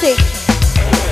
Asik.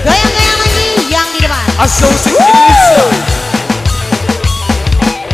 Goyang-goyang lagi yang di depan. Asosiasi Indonesia.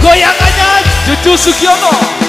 Goyangannya Cucu Sugiono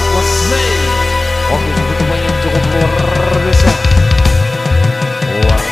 kuasai. Oke, yang cukup. Wah.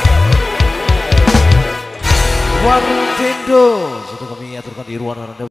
Kami aturkan di ruangan Anda.